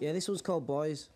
Yeah, this one's called Boys.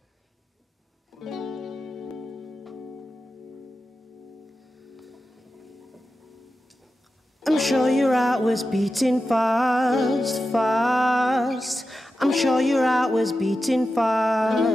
I'm sure your heart was beating fast, fast. I'm sure your heart was beating fast.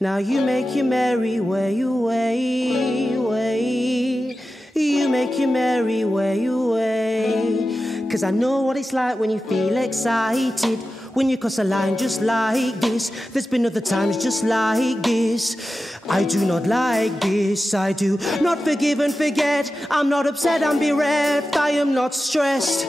Now you make you merry where you way, way. You make you merry where you way. Cause I know what it's like when you feel excited. When you cross a line just like this, there's been other times just like this. I do not like this, I do not forgive and forget. I'm not upset, I'm bereft, I am not stressed.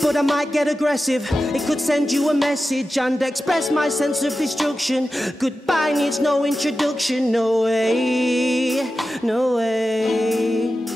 But I might get aggressive. It could send you a message and express my sense of destruction. Goodbye needs no introduction, no way, no way.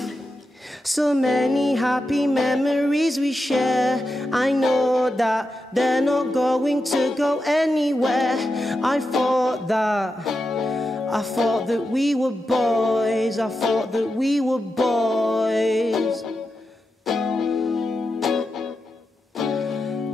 So many happy memories we share. I know that they're not going to go anywhere. I thought that, I thought that we were boys. I thought that we were boys.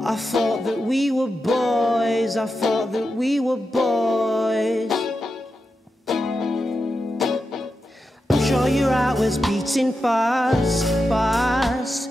I thought that we were boys. I thought that we were boys. Was beating fast, fast.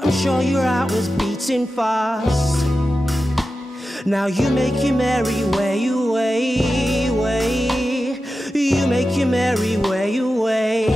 I'm sure your heart was beating fast. Now you make you merry where you way, way. You make you merry where you way.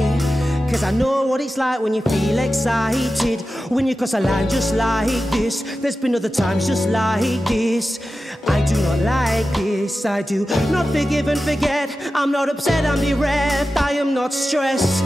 Cause I know what it's like when you feel excited. When you cross a line just like this. There's been other times just like this. I do not like this, I do not forgive and forget. I'm not upset, I'm bereft, I am not stressed.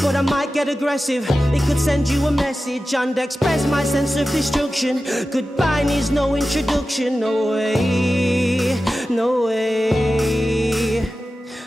But I might get aggressive. It could send you a message and express my sense of destruction. Goodbye needs no introduction, no way, no way.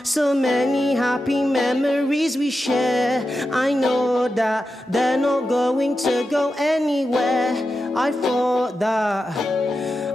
So many happy memories we share. I know that they're not going to go anywhere. I thought that,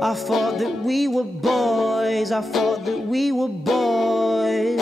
I thought that we were boys. I thought that we were boys.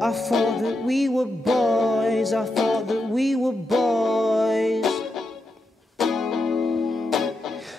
I thought that we were boys. I thought that we were boys.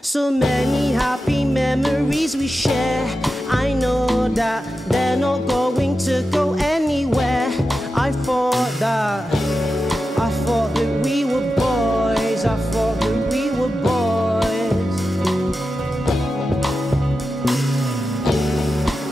So many happy memories we share. I thought that we were boys.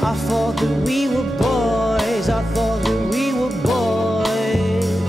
I thought that we were boys. I thought that we were boys.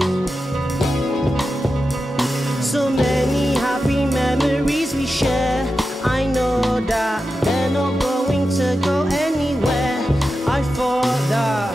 So many happy memories we share. I know that they're not going to go anywhere. I thought that,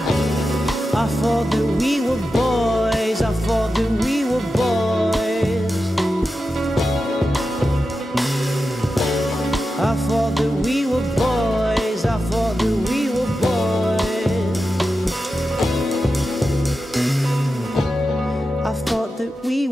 I thought that we were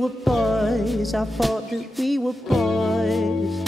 were boys. I thought that we were boys.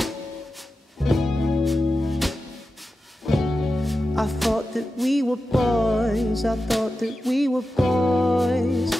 I thought that we were boys. I thought that we were boys.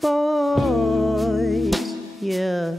Boys. Yeah.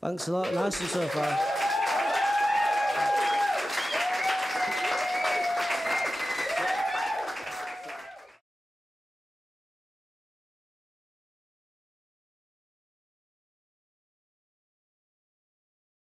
Thanks a lot. Nice one Sofar.